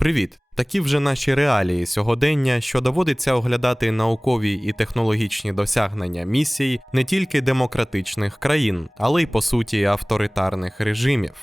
Привіт! Такі вже наші реалії сьогодення, що доводиться оглядати наукові і технологічні досягнення місій не тільки демократичних країн, але й по суті авторитарних режимів.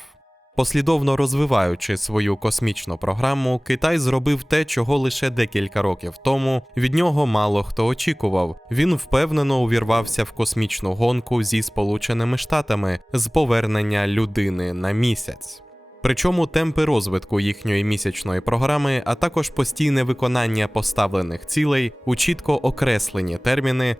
Послідовно розвиваючи свою космічну програму, Китай зробив те, чого лише декілька років тому від нього мало хто очікував. Він впевнено увірвався в космічну гонку зі Сполученими Штатами з повернення людини на місяць. Причому темпи розвитку їхньої місячної програми, а також постійне виконання поставлених цілей у чітко окреслені терміни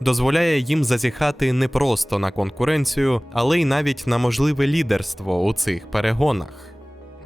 дозволяє їм зазіхати не просто на конкуренцію, але й навіть на можливе лідерство у цих перегонах.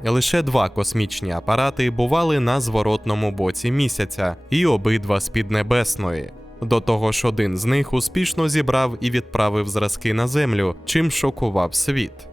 Лише два космічні апарати бували на зворотному боці місяця, і обидва з піднебесної. До того ж, один з них успішно зібрав і відправив зразки на землю, чим шокував світ.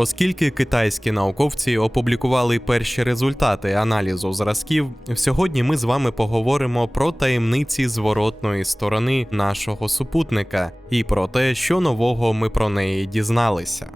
Оскільки китайські науковці опублікували перші результати аналізу зразків, сьогодні ми з вами поговоримо про таємниці зворотної сторони нашого супутника і про те, що нового ми про неї дізналися.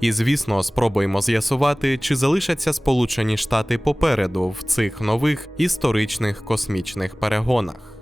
І звісно, спробуємо з'ясувати, чи залишаться Сполучені Штати попереду в цих нових історичних космічних перегонах.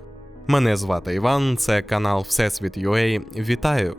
Мене звати Іван, це канал Всесвіт.UA. Вітаю!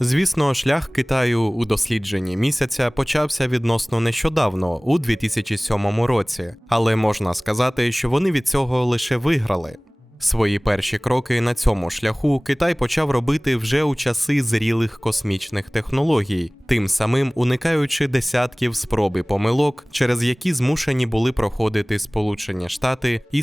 Звісно, шлях Китаю у дослідженні місяця почався відносно нещодавно, у 2007 році, але можна сказати, що вони від цього лише виграли. Свої перші кроки на цьому шляху Китай почав робити вже у часи зрілих космічних технологій, тим самим уникаючи десятків спроб і помилок, через які змушені були проходити Сполучені Штати і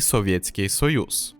Совєтський Союз.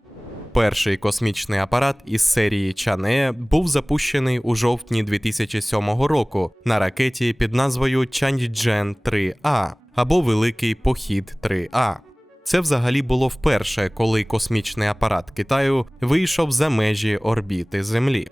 Перший космічний апарат із серії Чане був запущений у жовтні 2007 року на ракеті під назвою Чаньчжен 3А або Великий Похід 3А. Це взагалі було вперше, коли космічний апарат Китаю вийшов за межі орбіти Землі.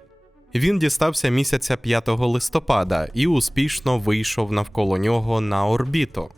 Він дістався місяця 5 листопада і успішно вийшов навколо нього на орбіту.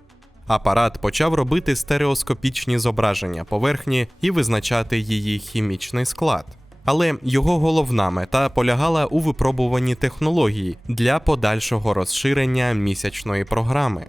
Апарат почав робити стереоскопічні зображення поверхні і визначати її хімічний склад. Але його головна мета полягала у випробуванні технологій для подальшого розширення місячної програми.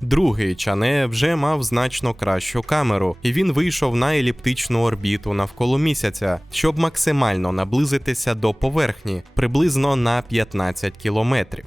Другий чане вже мав значно кращу камеру, і він вийшов на еліптичну орбіту навколо місяця, щоб максимально наблизитися до поверхні приблизно на 15 кілометрів.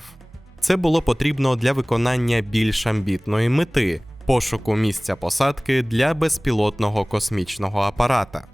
Це було потрібно для виконання більш амбітної мети пошуку місця посадки для безпілотного космічного апарата.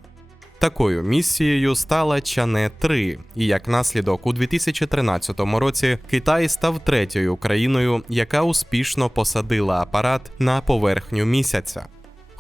Такою місією стала Чане 3 і як наслідок у 2013 році Китай став третьою країною, яка успішно посадила апарат на поверхню місяця.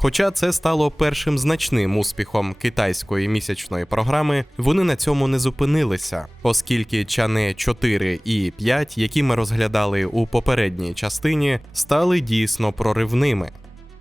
Хоча це стало першим значним успіхом китайської місячної програми, вони на цьому не зупинилися, оскільки чане 4 і 5, які ми розглядали у попередній частині, стали дійсно проривними.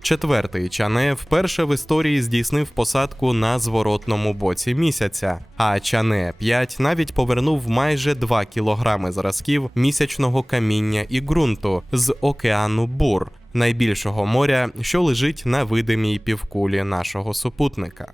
Четвертий чане вперше в історії здійснив посадку на зворотному боці місяця, а чане 5 навіть повернув майже 2 кілограми зразків місячного каміння і ґрунту з океану Бур, найбільшого моря, що лежить на видимій півкулі нашого супутника.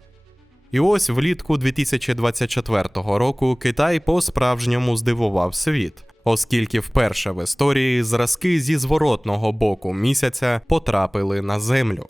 І ось влітку 2024 року Китай по-справжньому здивував світ, оскільки вперше в історії зразки зі зворотного боку місяця потрапили на землю.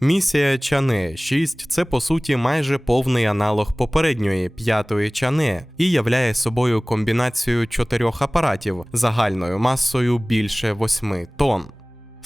Місія Чане 6 це по суті майже повний аналог попередньої п'ятої чане і являє собою комбінацію чотирьох апаратів загальною масою більше 8 тонн.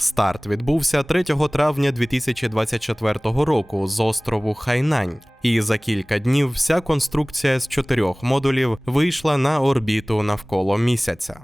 Старт відбувся 3 травня 2024 року з острову Хайнань, і за кілька днів вся конструкція з чотирьох модулів вийшла на орбіту навколо місяця.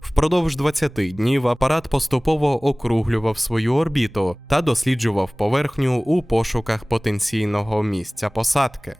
Впродовж 20 днів апарат поступово округлював свою орбіту та досліджував поверхню у пошуках потенційного місця посадки.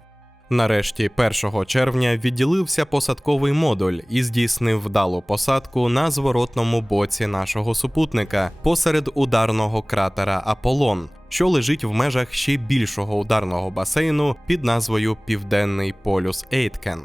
Нарешті 1 червня відділився посадковий модуль і здійснив вдалу посадку на зворотному боці нашого супутника посеред ударного кратера Аполлон, що лежить в межах ще більшого ударного басейну під назвою Південний полюс Ейткен.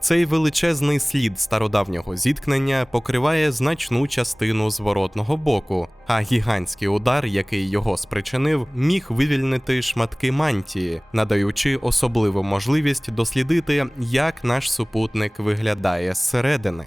Цей величезний слід стародавнього зіткнення покриває значну частину зворотного боку, а гігантський удар, який його спричинив, міг вивільнити шматки мантії, надаючи особливу можливість дослідити, як наш супутник виглядає зсередини.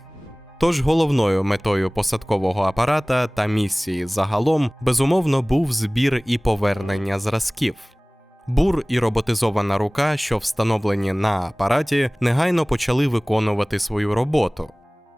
Тож головною метою посадкового апарата та місії загалом безумовно був збір і повернення зразків. Бур і роботизована рука, що встановлені на апараті, негайно почали виконувати свою роботу.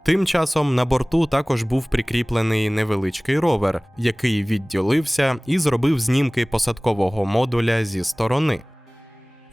Тим часом на борту також був прикріплений невеличкий ровер, який відділився і зробив знімки посадкового модуля зі сторони.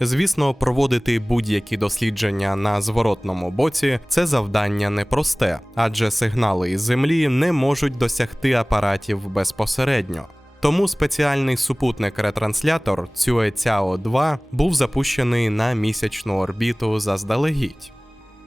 Звісно, проводити будь-які дослідження на зворотному боці це завдання непросте, адже сигнали із землі не можуть досягти апаратів безпосередньо. Тому спеціальний супутник-ретранслятор Цюецяо 2 був запущений на місячну орбіту заздалегідь.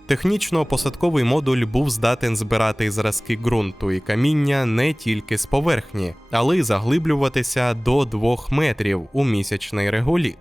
Технічно посадковий модуль був здатен збирати зразки ґрунту і каміння не тільки з поверхні, але й заглиблюватися до 2 метрів у місячний реголіт.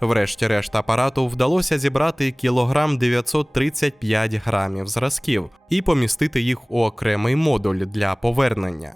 Врешті-решт апарату вдалося зібрати кілограм 935 грамів зразків і помістити їх у окремий модуль для повернення.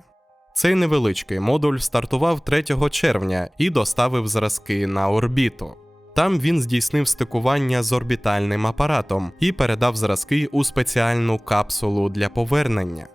Цей невеличкий модуль стартував 3 червня і доставив зразки на орбіту. Там він здійснив стикування з орбітальним апаратом і передав зразки у спеціальну капсулу для повернення.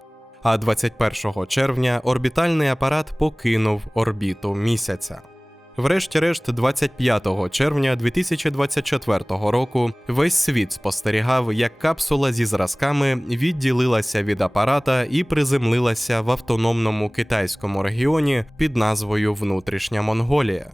А 21 червня орбітальний апарат покинув орбіту місяця. Врешті-решт, 25 червня 2024 року весь світ спостерігав, як капсула зі зразками відділилася від апарата і приземлилася в автономному китайському регіоні під назвою Внутрішня Монголія.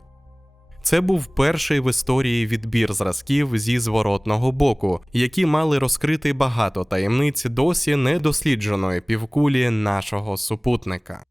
Це був перший в історії відбір зразків зі зворотного боку, які мали розкрити багато таємниць досі недослідженої півкулі нашого супутника.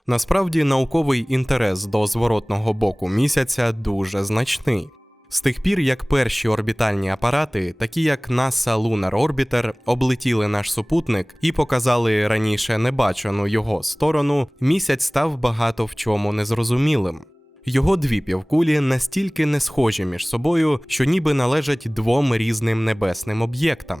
Насправді науковий інтерес до зворотного боку місяця дуже значний. З тих пір, як перші орбітальні апарати, такі як NASA Lunar Orbiter, облетіли наш супутник і показали раніше небачену його сторону, місяць став багато в чому незрозумілим. Його дві півкулі настільки не схожі між собою, що ніби належать двом різним небесним об'єктам.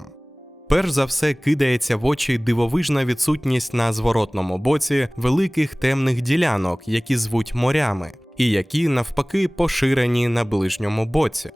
Перш за все кидається в очі дивовижна відсутність на зворотному боці великих темних ділянок, які звуть морями, і які навпаки поширені на ближньому боці.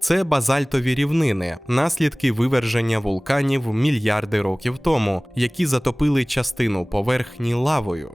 Це базальтові рівнини, наслідки виверження вулканів мільярди років тому, які затопили частину поверхні лавою.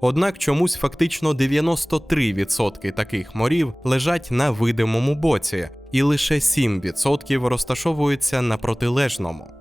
Однак чомусь фактично 93% таких морів лежать на видимому боці, і лише 7% розташовуються на протилежному.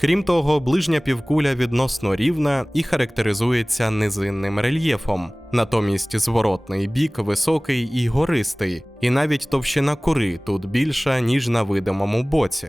Крім того, ближня півкуля відносно рівна і характеризується низинним рельєфом, натомість зворотний бік високий і гористий, і навіть товщина кори тут більша, ніж на видимому боці.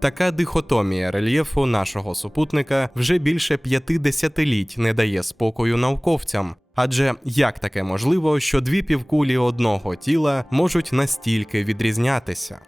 Така дихотомія рельєфу нашого супутника вже більше п'яти десятиліть не дає спокою науковцям. Адже як таке можливо, що дві півкулі одного тіла можуть настільки відрізнятися?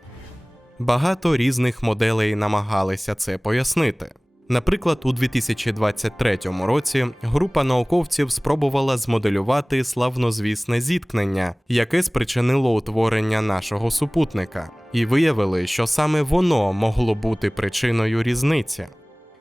Багато різних моделей намагалися це пояснити. Наприклад, у 2023 році група науковців спробувала змоделювати славнозвісне зіткнення, яке спричинило утворення нашого супутника, і виявили, що саме воно могло бути причиною різниці.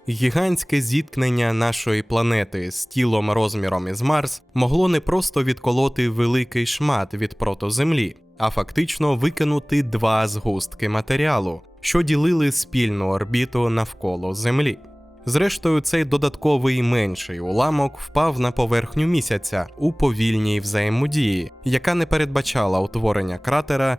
Гігантське зіткнення нашої планети з тілом розміром із Марс могло не просто відколоти великий шмат від протоземлі, а фактично викинути два згустки матеріалу, що ділили спільну орбіту навколо Землі. Зрештою, цей додатковий менший уламок впав на поверхню місяця у повільній взаємодії, яка не передбачала утворення кратера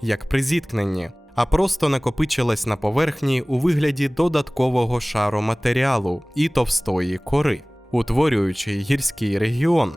як при зіткненні, а просто накопичилась на поверхні у вигляді додаткового шару матеріалу і товстої кори, утворюючи гірський регіон.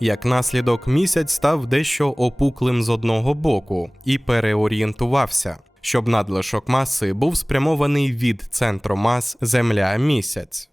Як наслідок, місяць став дещо опуклим з одного боку і переорієнтувався, щоб надлишок маси був спрямований від центру мас Земля місяць.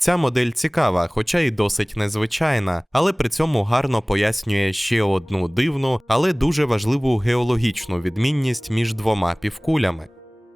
Ця модель цікава, хоча й досить незвичайна, але при цьому гарно пояснює ще одну дивну, але дуже важливу геологічну відмінність між двома півкулями.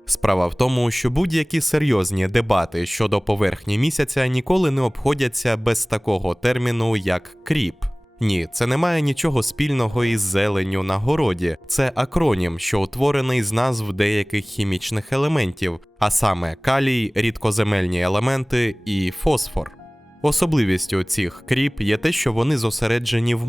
Справа в тому, що будь-які серйозні дебати щодо поверхні місяця ніколи не обходяться без такого терміну, як кріп. Ні, це не має нічого спільного із зеленню на городі. Це акронім, що утворений з назв деяких хімічних елементів, а саме калій, рідкоземельні елементи і фосфор. Особливістю цих кріп є те, що вони зосереджені в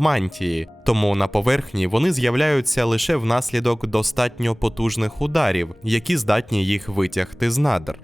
мантії, тому на поверхні вони з'являються лише внаслідок достатньо потужних ударів, які здатні їх витягти з надр.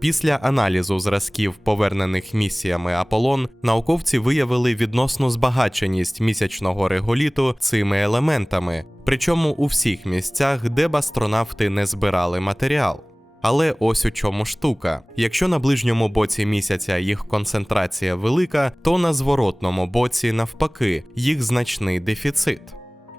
Після аналізу зразків, повернених місіями Аполлон, науковці виявили відносну збагаченість місячного реголіту цими елементами, причому у всіх місцях, де б астронавти не збирали матеріал. Але ось у чому штука: якщо на ближньому боці місяця їх концентрація велика, то на зворотному боці, навпаки, їх значний дефіцит.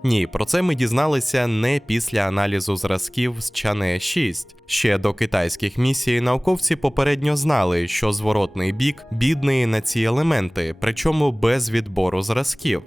Ні, про це ми дізналися не після аналізу зразків з Чане 6. Ще до китайських місій науковці попередньо знали, що зворотний бік бідний на ці елементи, причому без відбору зразків.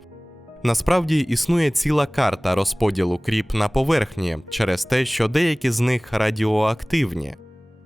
Насправді існує ціла карта розподілу кріп на поверхні через те, що деякі з них радіоактивні.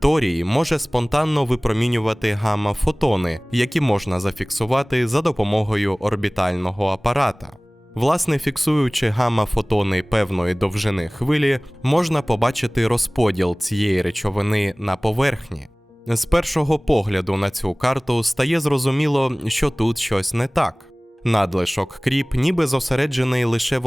Торій може спонтанно випромінювати гамма-фотони, які можна зафіксувати за допомогою орбітального апарата. Власне, фіксуючи гамма-фотони певної довжини хвилі, можна побачити розподіл цієї речовини на поверхні. З першого погляду на цю карту стає зрозуміло, що тут щось не так. Надлишок кріп ніби зосереджений лише в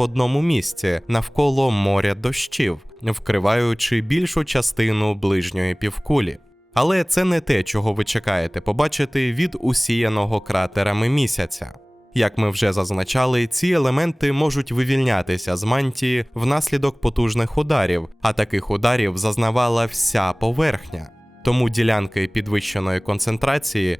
одному місці навколо моря дощів, вкриваючи більшу частину ближньої півкулі. Але це не те, чого ви чекаєте побачити від усіяного кратерами місяця. Як ми вже зазначали, ці елементи можуть вивільнятися з мантії внаслідок потужних ударів, а таких ударів зазнавала вся поверхня. Тому ділянки підвищеної концентрації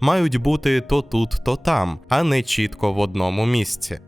мають бути то тут, то там, а не чітко в одному місці.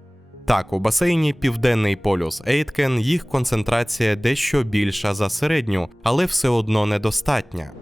Так, у басейні Південний полюс Ейткен їх концентрація дещо більша за середню, але все одно недостатня.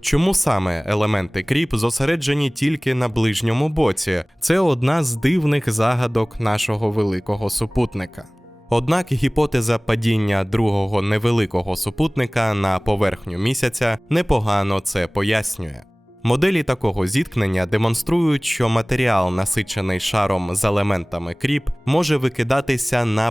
Чому саме елементи кріп зосереджені тільки на ближньому боці? Це одна з дивних загадок нашого великого супутника. Однак гіпотеза падіння другого невеликого супутника на поверхню місяця непогано це пояснює. Моделі такого зіткнення демонструють, що матеріал, насичений шаром з елементами кріп, може викидатися на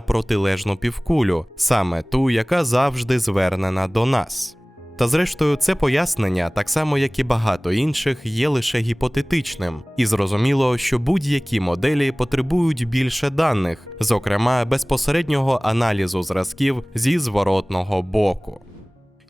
протилежну півкулю, саме ту, яка завжди звернена до нас. Та зрештою, це пояснення, так само як і багато інших, є лише гіпотетичним, і зрозуміло, що будь-які моделі потребують більше даних, зокрема безпосереднього аналізу зразків зі зворотного боку.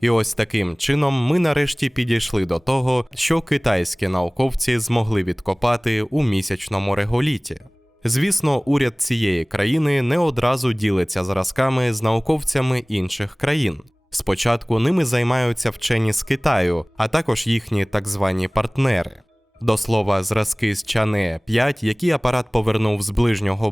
І ось таким чином ми нарешті підійшли до того, що китайські науковці змогли відкопати у місячному реголіті. Звісно, уряд цієї країни не одразу ділиться зразками з науковцями інших країн. Спочатку ними займаються вчені з Китаю, а також їхні так звані партнери. До слова, зразки з Чане 5, які апарат повернув з ближнього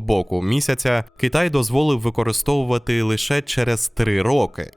боку місяця, Китай дозволив використовувати лише через три роки.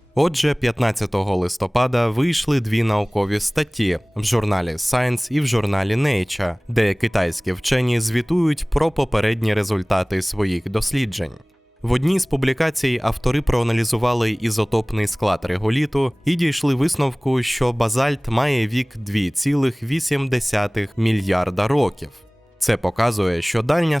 Отже, 15 листопада вийшли дві наукові статті в журналі Science і в журналі Nature, де китайські вчені звітують про попередні результати своїх досліджень. В одній з публікацій автори проаналізували ізотопний склад реголіту і дійшли висновку, що базальт має вік 2,8 мільярда років. Це показує, що дальня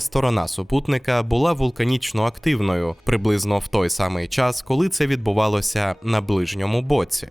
сторона супутника була вулканічно активною приблизно в той самий час, коли це відбувалося на ближньому боці.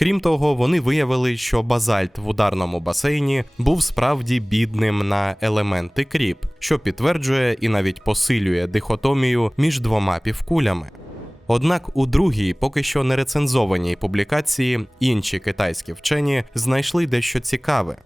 Крім того, вони виявили, що базальт в ударному басейні був справді бідним на елементи кріп, що підтверджує і навіть посилює дихотомію між двома півкулями. Однак у другій, поки що не рецензованій публікації, інші китайські вчені знайшли дещо цікаве.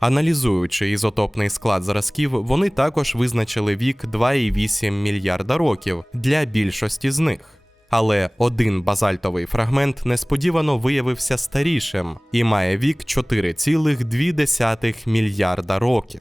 Аналізуючи ізотопний склад зразків, вони також визначили вік 2,8 мільярда років для більшості з них. Але один базальтовий фрагмент несподівано виявився старішим і має вік 4,2 мільярда років.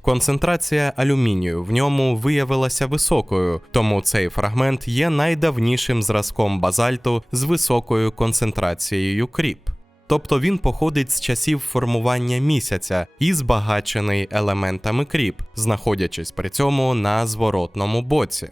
Концентрація алюмінію в ньому виявилася високою, тому цей фрагмент є найдавнішим зразком базальту з високою концентрацією кріп. Тобто він походить з часів формування місяця і збагачений елементами кріп, знаходячись при цьому на зворотному боці.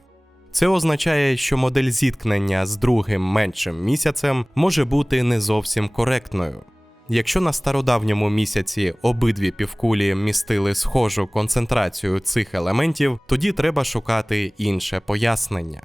Це означає, що модель зіткнення з другим меншим місяцем може бути не зовсім коректною. Якщо на стародавньому місяці обидві півкулі містили схожу концентрацію цих елементів, тоді треба шукати інше пояснення.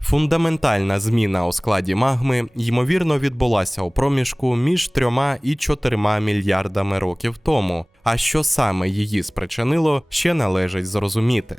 Фундаментальна зміна у складі магми, ймовірно, відбулася у проміжку між 3 і 4 мільярдами років тому, а що саме її спричинило, ще належить зрозуміти.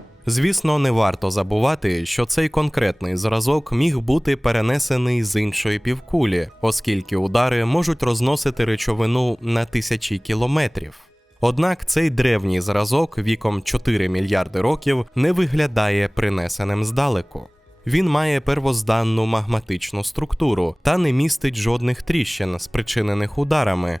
Звісно, не варто забувати, що цей конкретний зразок міг бути перенесений з іншої півкулі, оскільки удари можуть розносити речовину на тисячі кілометрів. Однак цей древній зразок віком 4 мільярди років не виглядає принесеним здалеку. Він має первозданну магматичну структуру та не містить жодних тріщин, спричинених ударами,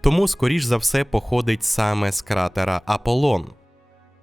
тому, скоріш за все, походить саме з кратера Аполлон.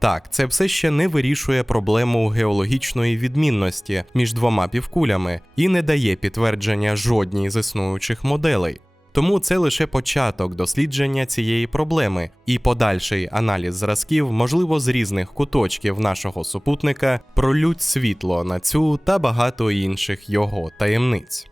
Так, це все ще не вирішує проблему геологічної відмінності між двома півкулями і не дає підтвердження жодній з існуючих моделей. Тому це лише початок дослідження цієї проблеми, і подальший аналіз зразків, можливо, з різних куточків нашого супутника, пролють світло на цю та багато інших його таємниць.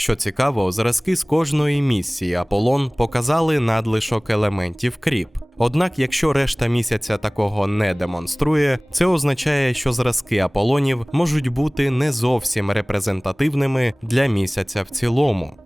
Що цікаво, зразки з кожної місії Аполлон показали надлишок елементів кріп. Однак, якщо решта місяця такого не демонструє, це означає, що зразки Аполлонів можуть бути не зовсім репрезентативними для місяця в цілому.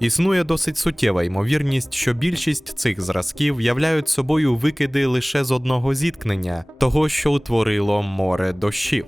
Існує досить суттєва ймовірність, що більшість цих зразків являють собою викиди лише з одного зіткнення, того, що утворило море дощів.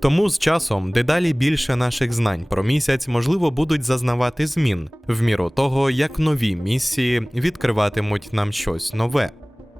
Тому з часом дедалі більше наших знань про місяць можливо будуть зазнавати змін в міру того, як нові місії відкриватимуть нам щось нове.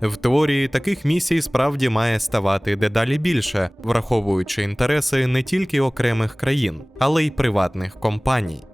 В теорії таких місій справді має ставати дедалі більше, враховуючи інтереси не тільки окремих країн, але й приватних компаній.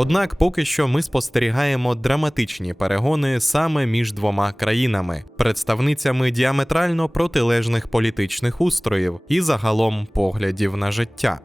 Однак поки що ми спостерігаємо драматичні перегони саме між двома країнами, представницями діаметрально протилежних політичних устроїв і загалом поглядів на життя.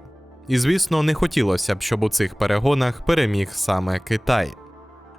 І звісно, не хотілося б, щоб у цих перегонах переміг саме Китай.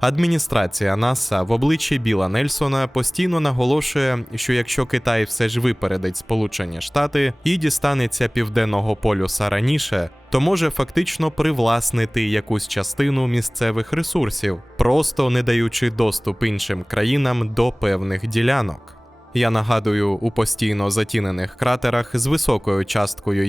Адміністрація НАСА в обличчі Біла Нельсона постійно наголошує, що якщо Китай все ж випередить Сполучені Штати і дістанеться південного полюса раніше, то може фактично привласнити якусь частину місцевих ресурсів, просто не даючи доступ іншим країнам до певних ділянок. Я нагадую, у постійно затінених кратерах з високою часткою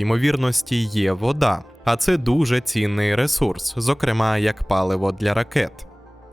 ймовірності є вода, а це дуже цінний ресурс, зокрема як паливо для ракет.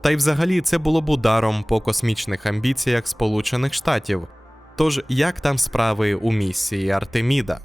Та й взагалі це було б ударом по космічних амбіціях Сполучених Штатів. Тож як там справи у місії Артеміда?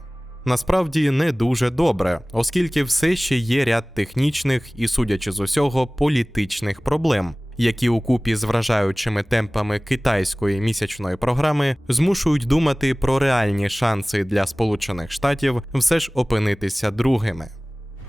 Насправді не дуже добре, оскільки все ще є ряд технічних і, судячи з усього, політичних проблем, які у купі з вражаючими темпами китайської місячної програми змушують думати про реальні шанси для Сполучених Штатів все ж опинитися другими.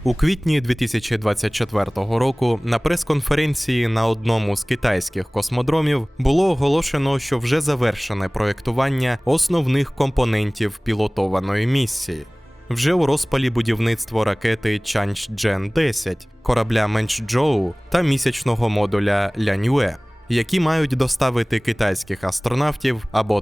У квітні 2024 року на прес-конференції на одному з китайських космодромів було оголошено, що вже завершене проєктування основних компонентів пілотованої місії. Вже у розпалі будівництво ракети Чанчжен 10, корабля Менчжоу та місячного модуля Ляньюе, які мають доставити китайських астронавтів або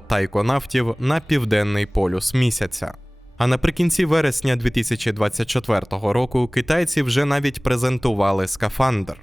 тайконавтів на південний полюс місяця. А наприкінці вересня 2024 року китайці вже навіть презентували скафандр.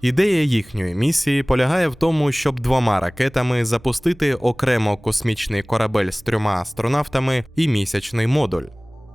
Ідея їхньої місії полягає в тому, щоб двома ракетами запустити окремо космічний корабель з трьома астронавтами і місячний модуль.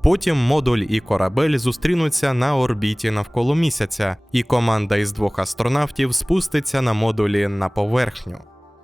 Потім модуль і корабель зустрінуться на орбіті навколо місяця, і команда із двох астронавтів спуститься на модулі на поверхню.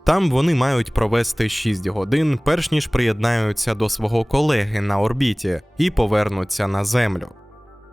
Там вони мають провести 6 годин, перш ніж приєднаються до свого колеги на орбіті і повернуться на Землю.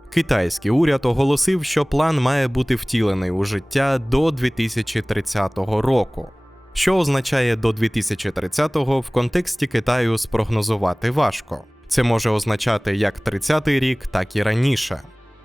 Китайський уряд оголосив, що план має бути втілений у життя до 2030 року. Що означає до 2030-го в контексті Китаю спрогнозувати важко. Це може означати як 30-й рік, так і раніше.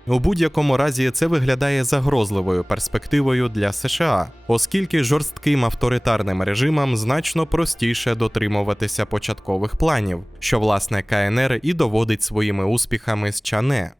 У будь-якому разі це виглядає загрозливою перспективою для США, оскільки жорстким авторитарним режимам значно простіше дотримуватися початкових планів, що власне КНР і доводить своїми успіхами з Чане.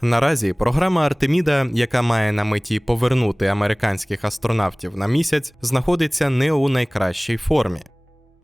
Наразі програма Артеміда, яка має на меті повернути американських астронавтів на місяць, знаходиться не у найкращій формі.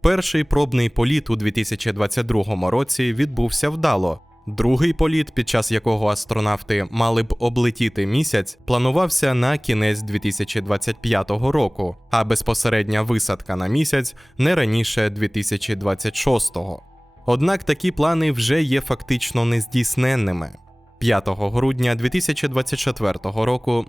Перший пробний політ у 2022 році відбувся вдало, Другий політ, під час якого астронавти мали б облетіти місяць, планувався на кінець 2025 року, а безпосередня висадка на місяць не раніше 2026-го. Однак такі плани вже є фактично нездійсненними. 5 грудня 2024 року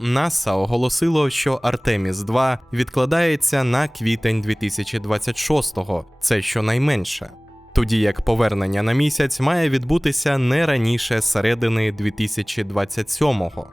НАСА оголосило, що Артеміс 2 відкладається на квітень 2026-го, це щонайменше. Тоді як повернення на місяць має відбутися не раніше середини 2027-го.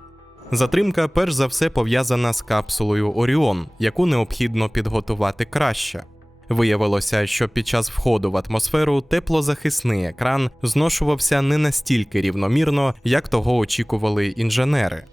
Затримка перш за все пов'язана з капсулою Оріон, яку необхідно підготувати краще. Виявилося, що під час входу в атмосферу теплозахисний екран зношувався не настільки рівномірно, як того очікували інженери.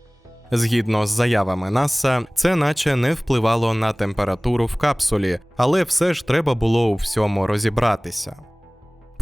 Згідно з заявами НАСА, це наче не впливало на температуру в капсулі, але все ж треба було у всьому розібратися.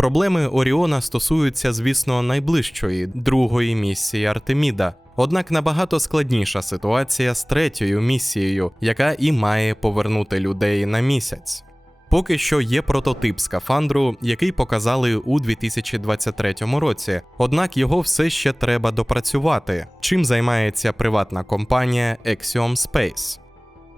Проблеми Оріона стосуються, звісно, найближчої другої місії Артеміда. Однак набагато складніша ситуація з третьою місією, яка і має повернути людей на місяць. Поки що є прототип скафандру, який показали у 2023 році, однак його все ще треба допрацювати, чим займається приватна компанія Axiom Space.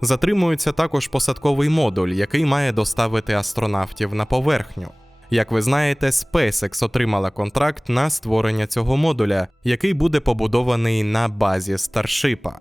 Затримується також посадковий модуль, який має доставити астронавтів на поверхню. Як ви знаєте, SpaceX отримала контракт на створення цього модуля, який буде побудований на базі Старшипа.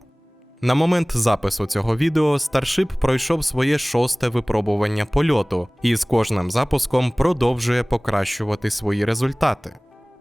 На момент запису цього відео Starship пройшов своє шосте випробування польоту і з кожним запуском продовжує покращувати свої результати.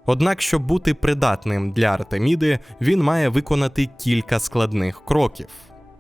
Однак, щоб бути придатним для Артеміди, він має виконати кілька складних кроків.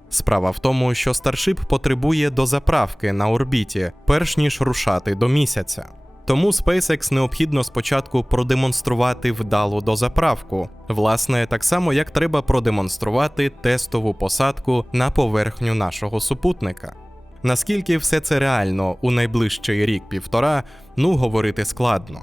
Справа в тому, що Starship потребує дозаправки на орбіті, перш ніж рушати до місяця. Тому SpaceX необхідно спочатку продемонструвати вдалу дозаправку, власне, так само як треба продемонструвати тестову посадку на поверхню нашого супутника. Наскільки все це реально у найближчий рік-півтора, ну говорити складно.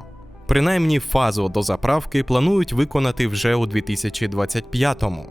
Принаймні фазу дозаправки планують виконати вже у 2025-му.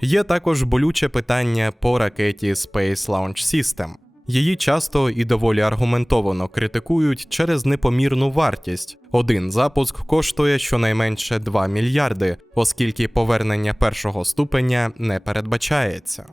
Є також болюче питання по ракеті Space Launch System. Її часто і доволі аргументовано критикують через непомірну вартість. Один запуск коштує щонайменше 2 мільярди, оскільки повернення першого ступеня не передбачається.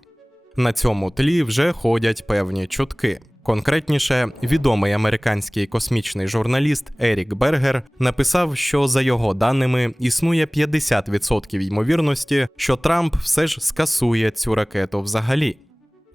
На цьому тлі вже ходять певні чутки. Конкретніше, відомий американський космічний журналіст Ерік Бергер написав, що за його даними існує 50% ймовірності, що Трамп все ж скасує цю ракету взагалі.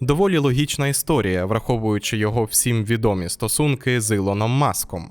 Доволі логічна історія, враховуючи його всім відомі стосунки з Ілоном Маском.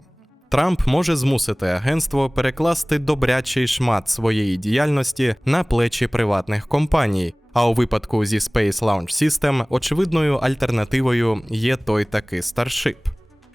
Трамп може змусити агентство перекласти добрячий шмат своєї діяльності на плечі приватних компаній. А у випадку зі Space Launch System очевидною альтернативою є той таки Starship.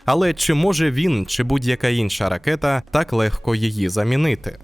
Але чи може він чи будь-яка інша ракета так легко її замінити?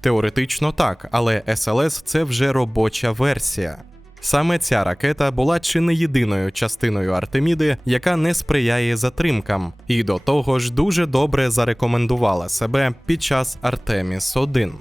Теоретично так, але SLS – це вже робоча версія. Саме ця ракета була чи не єдиною частиною Артеміди, яка не сприяє затримкам, і до того ж дуже добре зарекомендувала себе під час Артеміс 1.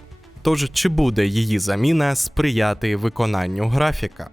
Тож чи буде її заміна сприяти виконанню графіка?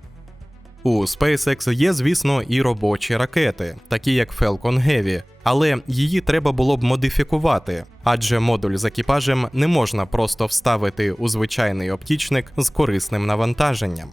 У SpaceX є, звісно, і робочі ракети, такі як Falcon Heavy, але її треба було б модифікувати, адже модуль з екіпажем не можна просто вставити у звичайний оптічник з корисним навантаженням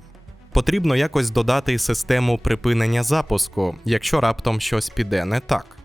потрібно якось додати систему припинення запуску, якщо раптом щось піде не так.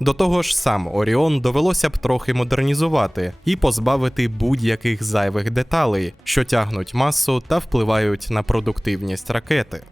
До того ж, сам Оріон довелося б трохи модернізувати і позбавити будь-яких зайвих деталей, що тягнуть масу та впливають на продуктивність ракети.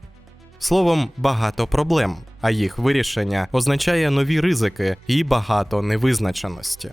Словом, багато проблем, а їх вирішення означає нові ризики і багато невизначеності.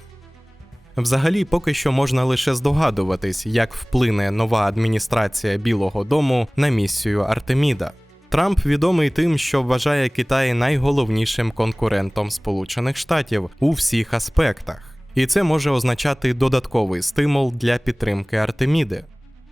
Взагалі, поки що можна лише здогадуватись, як вплине нова адміністрація Білого Дому на місію Артеміда. Трамп відомий тим, що вважає Китай найголовнішим конкурентом Сполучених Штатів у всіх аспектах, і це може означати додатковий стимул для підтримки Артеміди.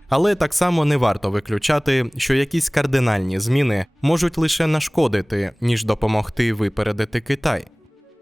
Але так само не варто виключати, що якісь кардинальні зміни можуть лише нашкодити, ніж допомогти випередити Китай.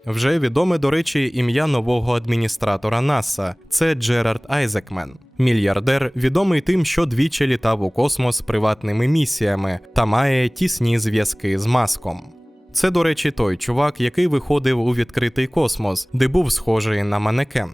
Вже відоме, до речі, ім'я нового адміністратора НАСА це Джерард Айзекмен, мільярдер, відомий тим, що двічі літав у космос приватними місіями та має тісні зв'язки з маском. Це, до речі, той чувак, який виходив у відкритий космос, де був схожий на манекен.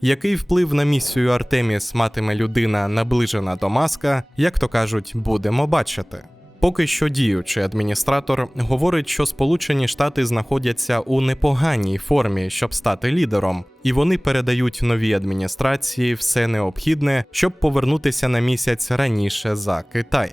Який вплив на місію Артеміс матиме людина, наближена до маска, як то кажуть, будемо бачити. Поки що діючий адміністратор говорить, що Сполучені Штати знаходяться у непоганій формі, щоб стати лідером, і вони передають новій адміністрації все необхідне, щоб повернутися на місяць раніше за Китай.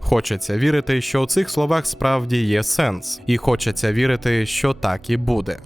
Хочеться вірити, що у цих словах справді є сенс, і хочеться вірити, що так і буде.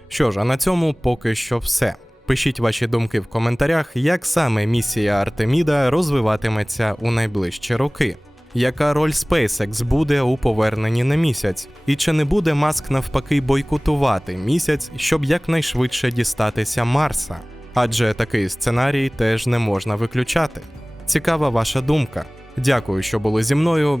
Що ж, а на цьому поки що все. Пишіть ваші думки в коментарях, як саме місія Артеміда розвиватиметься у найближчі роки. Яка роль SpaceX буде у поверненні на місяць? І чи не буде Маск навпаки бойкотувати місяць, щоб якнайшвидше дістатися Марса? Адже такий сценарій теж не можна виключати. Цікава ваша думка. Дякую, що були зі мною.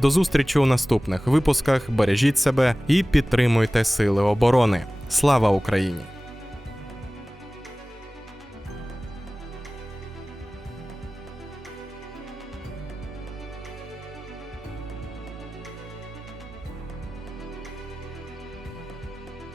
До зустрічі у наступних випусках. Бережіть себе і підтримуйте Сили оборони. Слава Україні!